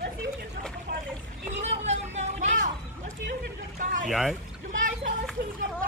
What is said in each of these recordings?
Let's see who can jump farthest. You gonna let them know they- Let's see who can jump highest. You alright? Jamari, tell us who can jump the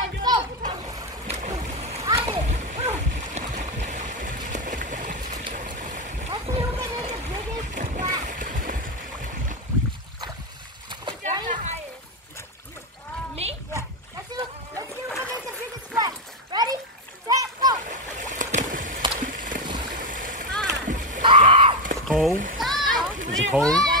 Is it cold?